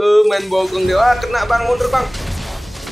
Uh, main bogong dia. Ah, kena bang, mundur bang.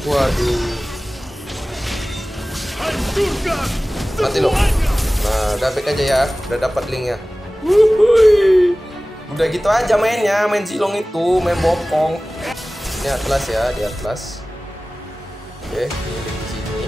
Waduh. Mati lo. Nah, udah back aja ya. Udah dapat linknya. Wuhui. Udah gitu aja mainnya, main silong itu, main bokong. Ini atlas ya, di atlas. Oke, ini link di sini.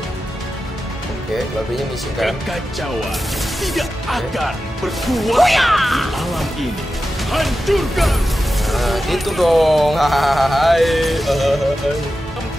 Oke, lobbynya misi kan. Kekacauan tidak akan berkuasa di alam ini. Hancurkan Nah, gitu dong. Hai.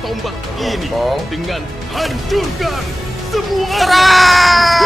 tombak ini dengan hancurkan semua. Terang!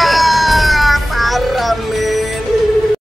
Parah, men.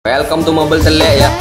Welcome to Mobile Telek ya.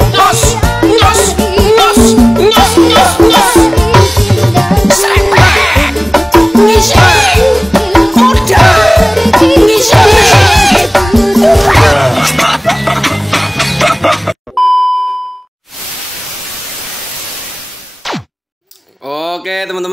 Oke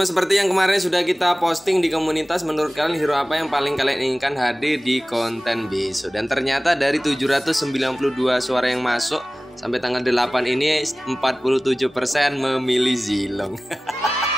teman-teman seperti yang kemarin sudah kita posting di komunitas menurut kalian hero apa yang paling kalian inginkan hadir di konten besok? Dan ternyata dari 792 suara yang masuk sampai tanggal 8 ini 47% memilih Zilong.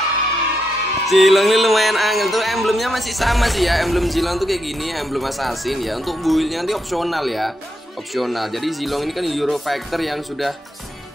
Zilong ini lumayan angel tuh emblemnya masih sama sih ya. Emblem Zilong tuh kayak gini emblem assassin ya. Untuk buildnya nanti opsional ya opsional. Jadi Zilong ini kan hero factor yang sudah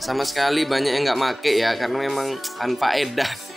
sama sekali banyak yang nggak make ya karena memang anfaedah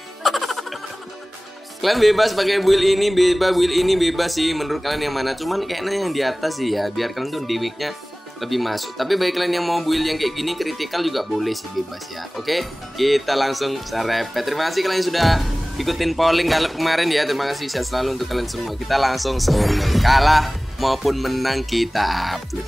kalian bebas pakai build ini bebas build ini bebas sih menurut kalian yang mana. Cuman kayaknya yang di atas sih ya biar kalian tuh dimiknya lebih masuk. Tapi bagi kalian yang mau build yang kayak gini kritikal juga boleh sih bebas ya. Oke kita langsung serepet. Terima kasih kalian sudah ikutin polling kalau kemarin ya. Terima kasih sehat selalu untuk kalian semua. Kita langsung solo. Kalah maupun menang kita upload.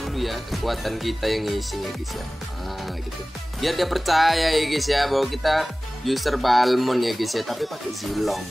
Dulu ya kekuatan kita yang ngisi ya guys ya. Ah gitu. Biar dia percaya ya guys ya bahwa kita user Balmon ya guys ya tapi pakai Zilong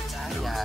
percaya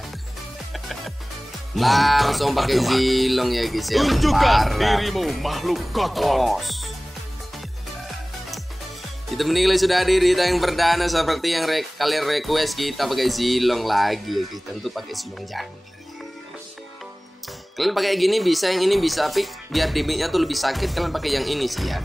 langsung pakai Zilong ya guys ya Tunjukkan Parah. dirimu makhluk kotor. Kita menilai sudah hadir di tayang perdana seperti yang re- kalian request kita pakai Zilong lagi ya guys. Tentu pakai Zilong jungle. Kalian pakai gini bisa, yang ini bisa, tapi biar damage-nya tuh lebih sakit kalian pakai yang ini sih ya.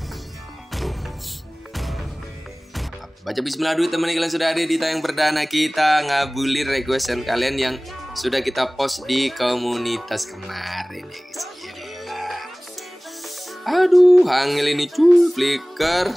Baca bismillah dulu teman kalian sudah hadir di tayang perdana kita ngabulin requestan kalian yang sudah kita post di komunitas kemarin ya guys. Gila. Aduh, hangil ini cuy, flicker.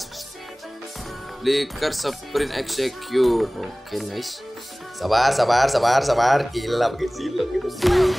Flicker sprint execute. Oke, nice. Sabar, sabar, sabar, sabar. Gila pakai silong gitu sih.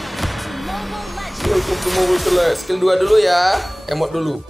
Skill 2 dulu ya. Emot dulu.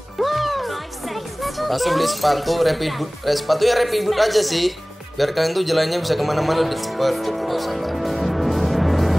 Langsung beli sepatu rapid boot. Eh, sepatu ya rapid boot aja sih. Biar kalian tuh jalannya bisa ke mana-mana lebih cepat gitu loh, sabar.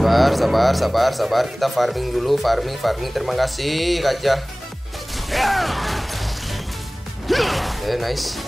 Sabar, sabar, sabar, sabar. Kita farming dulu, farming, farming. Terima kasih, gajah. Oke, nice. Nice.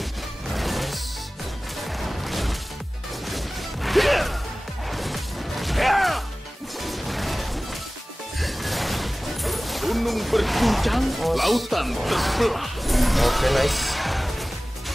Gunung berguncang, lautan terbelah. Oke, nice.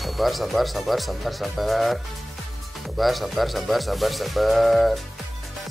Sabar, sabar, sabar, sabar, sabar. Sabar, sabar, sabar, sabar, sabar.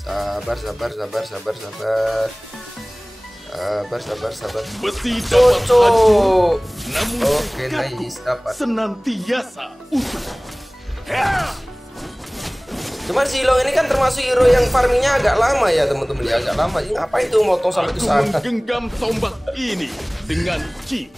Sabar, sabar, sabar, sabar, sabar. Sabar, sabar, sabar. Besi dapat hancur, Cocok. namun Oke, nice, dapat. senantiasa utuh. Cuman Zilong ini kan termasuk hero yang farmingnya agak lama ya teman-teman ya agak lama. Ini ngapain tuh motong sampai ke sana? menggenggam tombak ini dengan ki.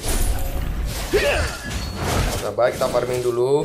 Sabar, kita farming dulu.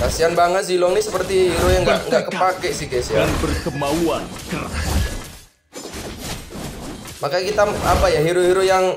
Kasihan banget Zilong ini seperti hero yang nggak nggak kepake sih guys ya. dan berkemauan. Makanya kita apa ya hero-hero yang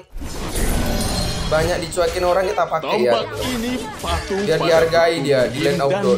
banyak dicuekin orang kita pakai ya. Ini patuh Biar dihargai dia di lane outdoor.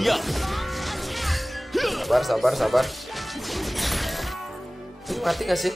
Sabar, sabar, sabar. Ini mati gak sih?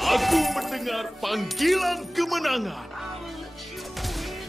Aku mendengar panggilan kemenangan.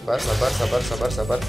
Sabar, sabar, sabar, sabar, sabar.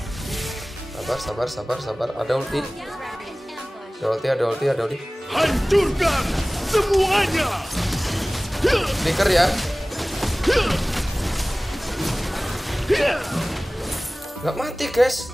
Sabar, sabar, sabar, sabar. Ada ulti. Ada ulti, ada ulti, ada ulti. Hancurkan semuanya. Flicker ya. Gak mati guys.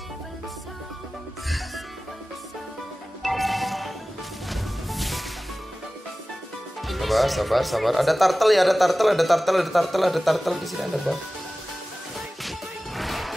Sabar, sabar, sabar. Ada turtle ya, ada turtle, ada turtle, ada turtle, ada turtle di sini ada bang.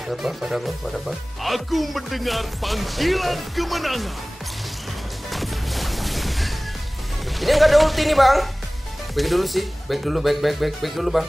Ada apa? Ada apa? Ada apa? Aku mendengar panggilan kemenangan. Ini nggak ada ulti nih bang. Back dulu sih. Back dulu. Back back back back dulu bang.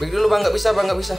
Back dulu bang. Nggak bisa bang. Nggak bisa.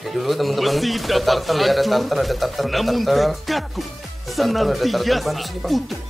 Back dulu teman-teman. Ada turtle ya. Ada turtle. Ada turtle. Ada namun turtle. tekadku ada senantiasa utuh.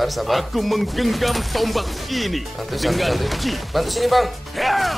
Sabar sabar. Aku menggenggam tombak ini santuy dengan. Bantu sini bang. Ya,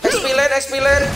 XP lane XP lane.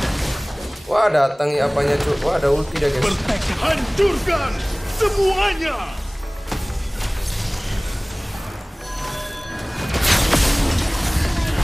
Wah datang ya apanya cuy. Wah ada ulti dah guys. hancurkan semuanya.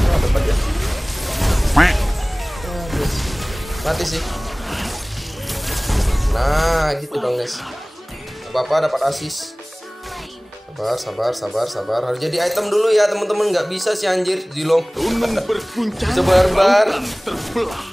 Wah dapat. Aduh. Mati sih. Nah gitu dong guys. Bapak dapat asis. Sabar sabar sabar sabar. Harus jadi item dulu ya teman-teman. Nggak bisa sih anjir Zilong. Gunung berguncang, Bisa barbar. lautan terbelah.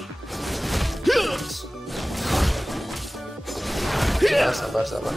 Sabar sabar sabar.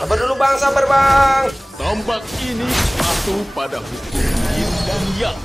Sabar dulu bang sabar bang. Tombak ini patuh pada hukum yin dan yang.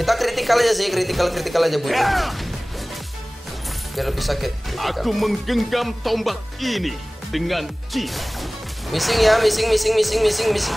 Kita kritikal aja sih kritikal kritikal aja bu. Biar lebih sakit. Kritikal. Aku menggenggam tombak ini dengan ki. Missing ya, missing, missing, missing, missing, missing,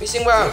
missing bang.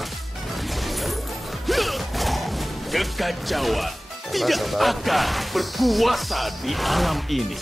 Kekacauan tidak sabar. akan berkuasa di alam ini.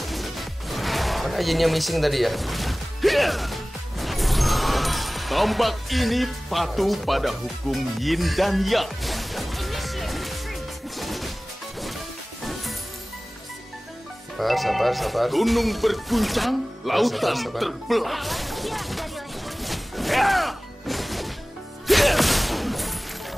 Mana jinnya missing tadi ya? Tombak ini patuh pada hukum yin dan yang. Sabar, sabar, sabar. Gunung berguncang, lautan sabar. terbelah.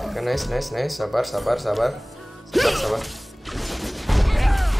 Oke, nice, nice, nice. Sabar, sabar, sabar. Sabar, sabar.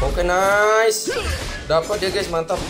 Oke, nice. Dapat dia guys, mantap.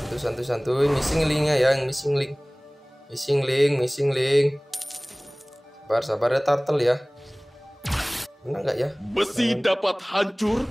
Santuy, santuy, santuy. Missing linknya ya, yang missing link. Missing link, missing link. Sabar, sabar ya turtle ya. Menang nggak ya? Besi dapat hancur,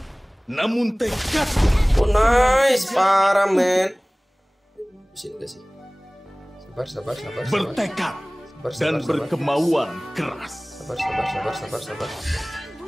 namun tekad Oh nice, parah men. Sini gak sih? Sabar, sabar, sabar, sabar. bertekad Sabar, dan sabar, sabar. berkemauan keras. Sabar, sabar, sabar, sabar, sabar.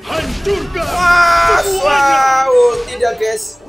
Hancurkan Wah, wah, ulti dia guys.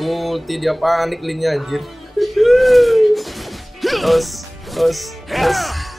Ulti dia panik linknya anjir. Terus, terus, terus.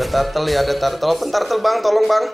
Ada turtle ya, ada turtle. Open turtle bang, tolong bang.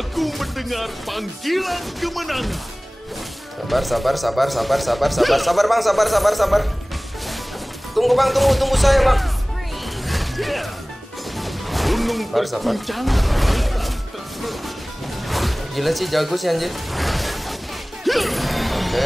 Aku mendengar panggilan kemenangan. Sabar, sabar, sabar, sabar, sabar, sabar, sabar bang, sabar, sabar, sabar. Tunggu bang, tunggu, tunggu saya bang. Sabar, sabar. Gila sih jago sih anjir. Oke.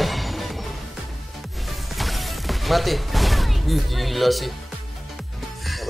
Mati. Ih, gila sih.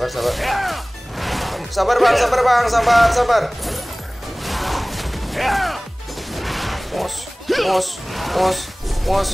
Sabar, sabar. Sabar bang, sabar bang, sabar, sabar. Mos, mos, mos, mos,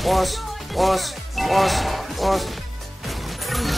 mos, mos, mos, mos.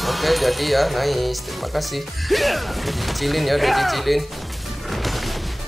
Oke, jadi ya, nice. Terima kasih. Udah dicilin ya, udah dicilin.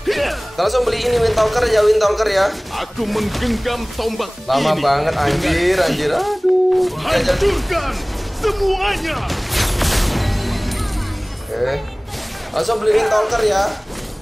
Kita langsung beli ini Windtalker ya, Windtalker ya. aku menggenggam tombak Lama ini. banget anjir, anjir. Aduh. Hancurkan semuanya. Oke. Langsung beli Windtalker ya.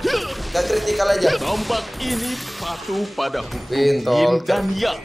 Kita kritikal aja. Tombak ini patuh pada hukum yin dan yang.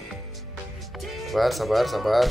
Sabar, sabar, sabar.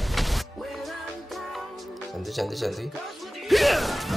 Santuy, santuy, santuy.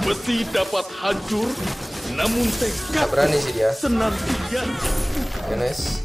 Besi dapat hancur, namun Gak tekad berani sih dia. senantiasa Oke, nice.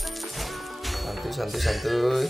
Santuy, santuy, santuy.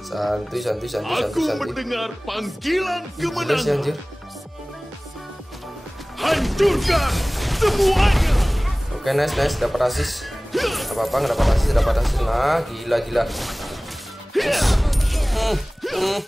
Santuy, santuy, santuy, Aku santuy, santuy. mendengar panggilan kemenangan. anjir. Hancurkan semuanya. Oke, nice, nice. Dapat asis. Gak apa-apa, nggak dapat asis, dapat asis. Nah, gila, gila. Hmm, hmm.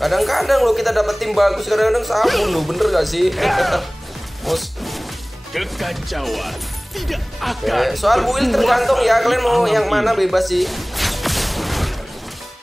Kadang-kadang lo kita dapat tim bagus, kadang-kadang sabun lo, bener gak sih? Mus. Kekacauan tidak Oke, akan soal build tergantung ya, kalian mau yang mana bebas sih.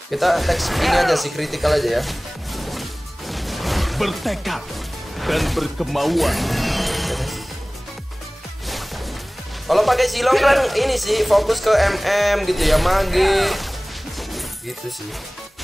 Kita teks ini aja sih, kritikal aja ya. Bertekad dan berkemauan. Kalau pakai silong kan ini sih fokus ke MM gitu ya, mage. gitu sih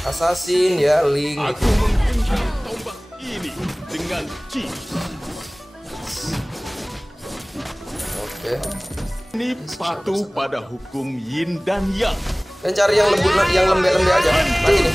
assassin ya link Aku gitu menggunakan tombak ini dengan oke Ini patuh pada hukum yin dan yang. dan cari yang lembut yang lembek-lembek aja mati nih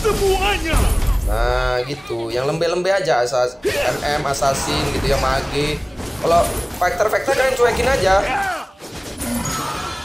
semuanya. Nah gitu, yang lembe-lembe aja asas MM, assassin gitu ya mage. Kalau factor-factor kalian cuekin aja.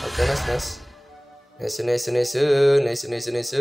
Oke, nice, nice. Nice, nice, nice, nice, nice, nice.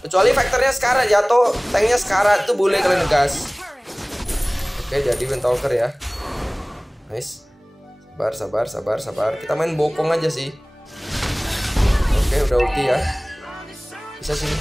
Kecuali faktornya sekarang jatuh, tanknya sekarang itu boleh kalian gas. Oke, jadi Windtalker ya. Nice. Sabar, sabar, sabar, sabar. Kita main bokong aja sih. Oke, udah ulti ya. Bisa sini.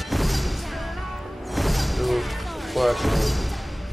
Waduh.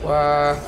Wah.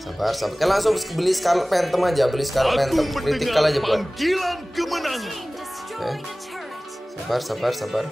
Sabar, sabar. Kalian langsung beli Scarlet Phantom aja, beli Scarlet Phantom. Critical aja buat. Oke. Sabar, sabar, sabar.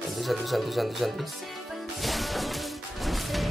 Santu, santu, santu, santu, santu.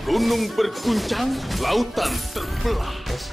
Gunung berguncang, lautan terbelah. Yes.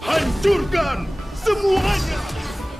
Hancurkan semuanya.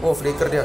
Oh, flicker dia.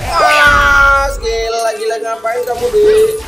Wah, gila, gila ngapain kamu deh?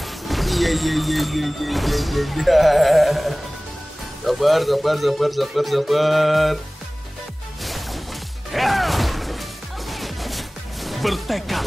Iya, iya, iya, iya, iya, iya, iya, iya. Sabar, sabar, sabar, sabar, sabar. Bertekad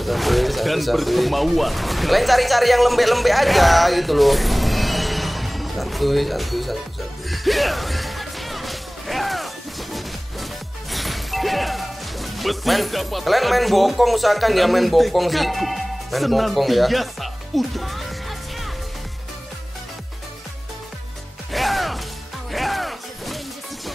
dan berkemauan. Kalian cari-cari yang lembek-lembek aja gitu loh. Santuy, santuy, santuy, santuy. Main, kalian main bokong usahakan ya main bokong sih. Main bokong ya. senantiasa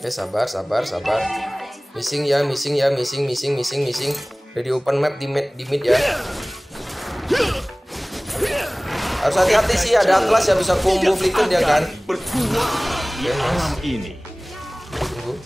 Oke, sabar, sabar, sabar. Missing ya, missing ya, missing, missing, missing, missing. Di open map di mid, di mid ya. Harus hati-hati sih, ada Atlas ya bisa combo flicker dia kan. Oke, alam ini. Tunggu.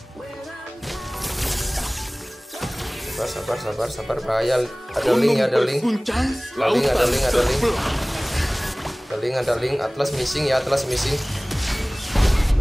Sabar, sabar, sabar, sabar. Bahaya. Ada link, ada link. Ada link, ada link, ada link. Ada link, ada link. Atlas missing ya, Atlas missing.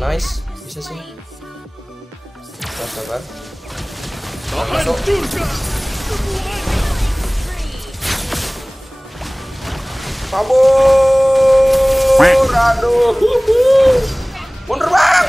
Nice, bisa sih. Sabar, sabar. Masuk. Kabur! Aduh. Mundur bang!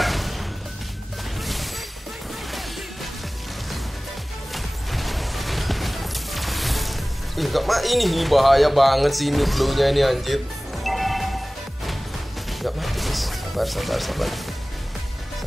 Ih, gak mati ini, ini bahaya banget sih ini blue-nya ini anjir. Gak mati guys. Sabar, sabar, sabar.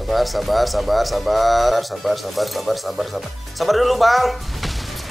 Sabar, sabar, sabar, sabar, sabar, sabar, sabar, sabar, sabar. Sabar dulu, Bang.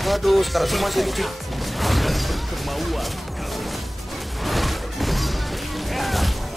Waduh, sekarang semua sih.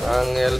Angel.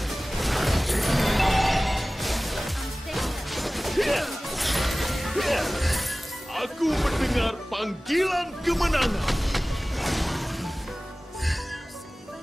Aku mendengar panggilan kemenangan.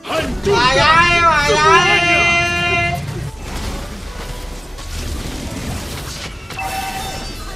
Hancurkan semuanya. Udah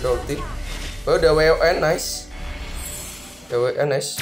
ulti. Oh, udah WON, nice. Udah WON, nice.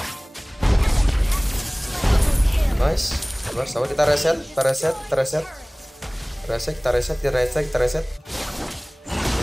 Nice. Sabar, sabar kita reset, kita reset, kita reset. Reset, kita reset, kita reset, kita reset.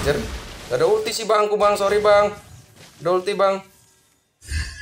Kejar. Gak ada ulti sih bang, aku bang, sorry bang. Ada ulti bang.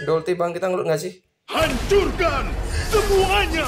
Ada ulti bang, kita ngelut nggak sih? Hancurkan semuanya.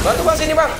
Bantu bang sini bang.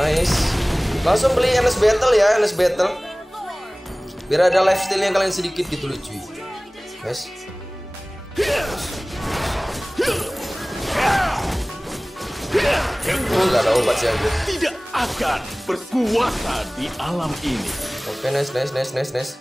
Nice. Langsung beli NS Battle ya, NS Battle. Biar ada lifestyle yang kalian sedikit gitu loh cuy. Nice. Oh, gak ada obat sih anjir. Tidak akan berkuasa di alam ini. Oke, nice, nice, nice, nice, nice.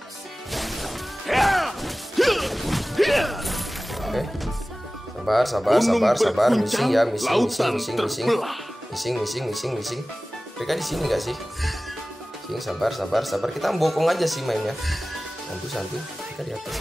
Oke. Sabar, sabar, sabar, sabar. berguncang, Missing ya, missing, missing, missing, missing. Missing, missing, missing, missing. Mereka di sini nggak sih? Missing, sabar, sabar, sabar. Kita bokong aja sih mainnya. Santu, santu. Kita di atas.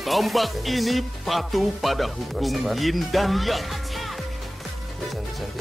Tombak ini patuh pada hukum Sabar, sabar. yin dan yang. Oke, santu, santu.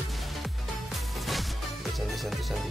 Oke, santu, santu, santu.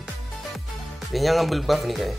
Dia ngambil buff nih kayaknya.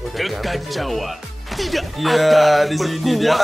Udah. Kekacauan tidak Iya, akan di sini dia. di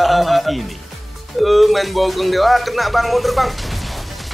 alam ini. Eh, main bokong dia. Ah, kena bang, mundur bang.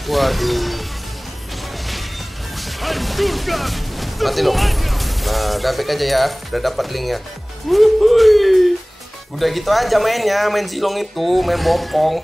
Waduh. Mati lo. Nah, udah back aja ya. Udah dapat linknya. Wuhui. Udah gitu aja mainnya, main silong itu, main bokong.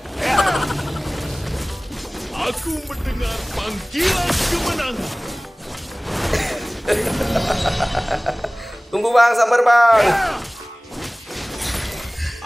Aku mendengar panggilan kemenangan. Tunggu bang, sabar bang.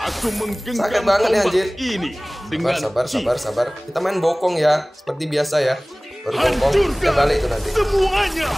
Aku menggenggam Sakit banget ya, anjir. ini Sabar, dengan sabar, sabar, sabar. Kita main bokong ya, seperti biasa ya. Baru kita Hancurkan balik itu nanti. semuanya.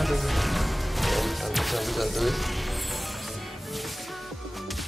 Aduh. Santuy, santuy, santuy.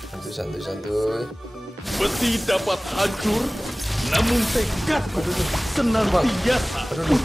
Santuy, santuy, santuy. Besi dapat hancur, namun tekadku senantiasa Aduh.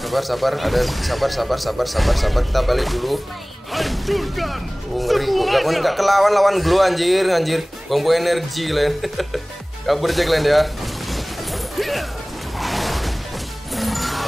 Sabar, sabar, ada sabar, sabar, sabar, sabar, sabar. Kita balik dulu. hancurkan Oh, ngeri gua gak, semuanya. gak kelawan lawan glow anjir anjir Gombo energi kalian Kabur aja kalian ya.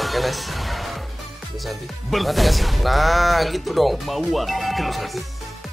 Oke nice. Bisa nanti. Mati gak sih? Nah gitu dong. Kemauan keras. Satu.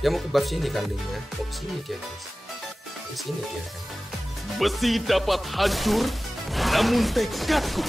Dia mau ke bab sini kambingnya Mau ke sini dia guys. Ke sini dia kan? Besi dapat hancur, namun tekadku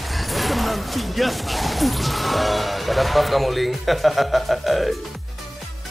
senantiasa utuh. Nah gak ada buff kamu Ling.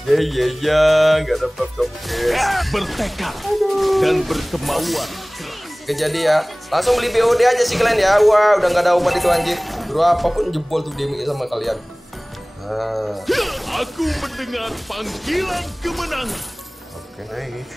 Ya ya ya Gak ada buff kamu guys. Bertekad dan berkemauan Kejadi ya. Langsung beli BOD aja sih kalian ya. Wah udah nggak ada obat itu anjir. Berapapun jebol tuh damage sama kalian. Nah Aku mendengar panggilan kemenangan. Oke nice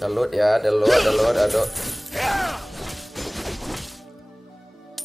Download ya Download Download Download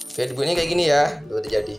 Oke bunyinya kayak gini ya. Tuh terjadi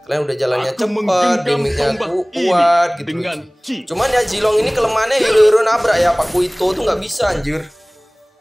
Kalian udah jalannya menggenggam Damage-nya kuat gitu dengan. Cuman ya Jilong ini kelemahannya hero-hero nabrak ya Pak Kuito tuh nggak bisa anjir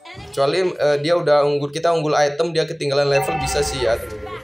Kecuali eh, dia udah unggul kita unggul item dia ketinggalan level bisa sih ya temen-temen.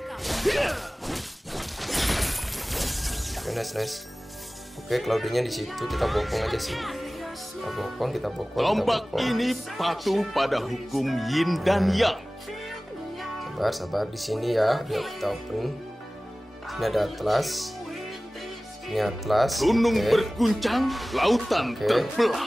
Oke, nice nice. Oke, Claudinya di situ kita bokong aja sih. Kita bokong, kita bokong, kita Tombak bokong. ini patuh pada hukum Yin dan Yang. Sabar, sabar di sini ya. Biar kita open. Sini ada atlas. Ini atlas. Gunung Oke. berguncang, lautan Oke. terbelah.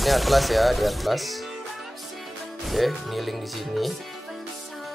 Ini atlas ya, di atlas. Oke, kneeling di sini.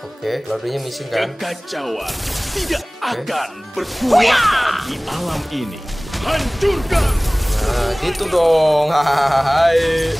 Oke, Claudinya missing kan? Kekacauan tidak akan berkuasa di alam ini. Hancurkan! Nah, gitu dong. Hai.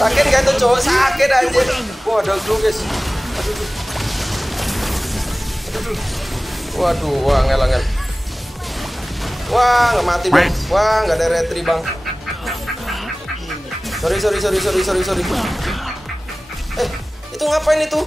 Sakit gak tuh cowok? Sakit anjir. Wah, ada glue guys. Aduh. aduh. Aduh. aduh. Waduh, wah ngel ngel. Wah, nggak mati bang. Wah, nggak ada retri bang. Sorry, sorry, sorry, sorry, sorry, sorry. Eh, itu ngapain itu?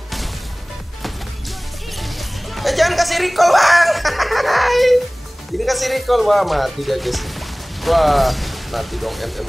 Eh, jangan kasih recall bang. Ini kasih recall, wah mati dia guys. Wah, mati dong MM.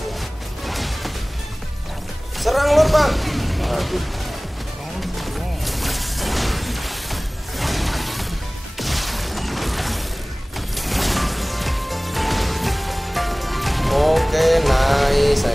Serang lor bang. Aduh.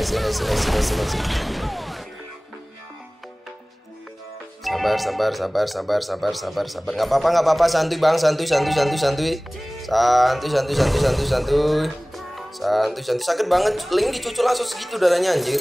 Sabar, sabar, sabar, sabar, sabar, sabar, sabar. Nggak apa-apa, nggak apa-apa. Santuy bang, santuy, santuy, santuy, santuy, santuy, santuy, santuy, santuy, santuy, santuy, santuy. Sakit banget. Link dicucul langsung segitu darahnya anjir.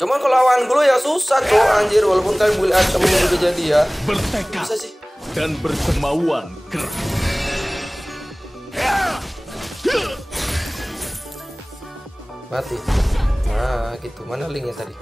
Cuman kalau lawan gue ya susah cowok anjir walaupun kalian build item udah jadi ya. bertekad Bisa sih. dan berkemauan keras. Mati. Nah, gitu. Mana linknya tadi?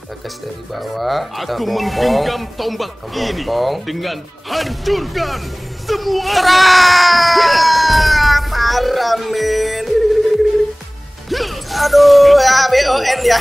Kita gas dari bawah, kita Aku menggenggam tombak ini dengan hancurkan semua. Terang! Parah, men. Aduh, ya BON ya.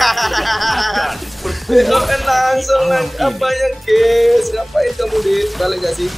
BON langsung lang- apa ya, guys? Ngapain kamu, Dit? Balik gak sih?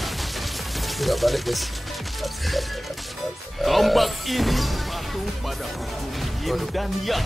Enggak balik, guys. Tombak ini patuh pada hukum Yin dan Yang.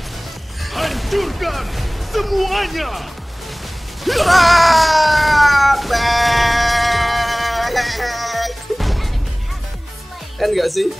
Hancurkan semuanya. Kan gak sih?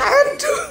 Aduh.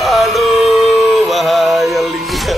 Aduh, bahaya linknya.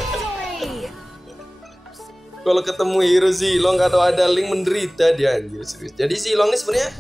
Kalau ketemu hero Zilong atau ada link menderita dia anjir serius. Jadi Zilong ini sebenarnya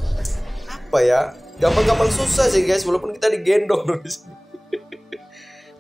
apa ya? Gampang-gampang susah sih guys, walaupun kita digendong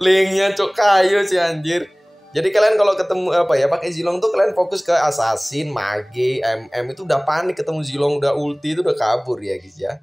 linknya cok kayu sih anjir jadi kalian kalau ketemu apa ya pakai Zilong tuh kalian fokus ke assassin, mage, MM itu udah panik ketemu Zilong udah ulti itu udah kabur ya guys ya.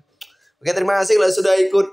Oke terima kasih lah sudah ikut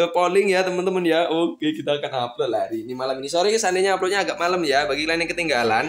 uh, polling ya teman-teman ya. Oke kita akan upload lah hari ini malam ini. Sorry seandainya uploadnya agak malam ya bagi kalian yang ketinggalan.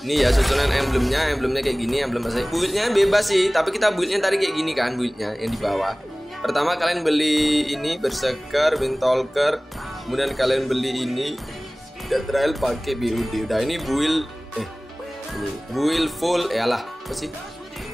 Ini ya susunan emblemnya, emblemnya kayak gini, emblem saya. Buildnya bebas sih, tapi kita buildnya tadi kayak gini kan buildnya yang di bawah. Pertama kalian beli ini berseker, windtalker, kemudian kalian beli ini dan trial pakai BUD udah ini build eh ini build full ya lah apa sih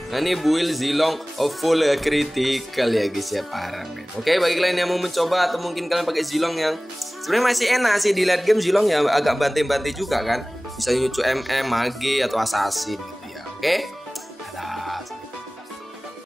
nah ini build zilong of full critical ya guys ya parah men oke bagi kalian yang mau mencoba atau mungkin kalian pakai zilong yang sebenarnya masih enak sih di late game zilong ya agak bantai-bantai juga kan. Bisa nyucu MM, mage atau assassin gitu ya. Oke